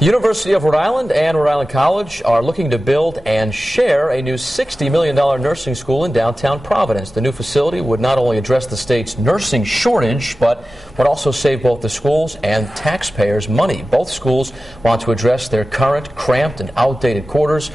University of Rhode Island and Rhode Island College are looking to build and share a new $60 million nursing school in downtown Providence. The new facility would not only address the state's nursing shortage, but would also save both the schools and taxpayers money. Both schools want to address their current cramped and outdated quarters.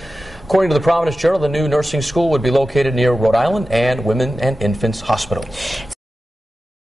According to the Providence Journal, the new nursing school would be located near Rhode Island and Women and Infants Hospital.